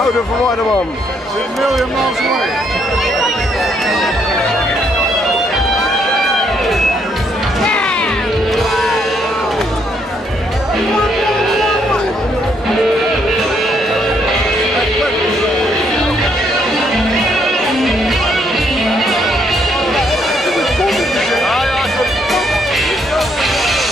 Oude verwarde man. Zit William miles away.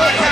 Good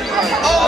Oh,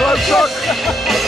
Восток!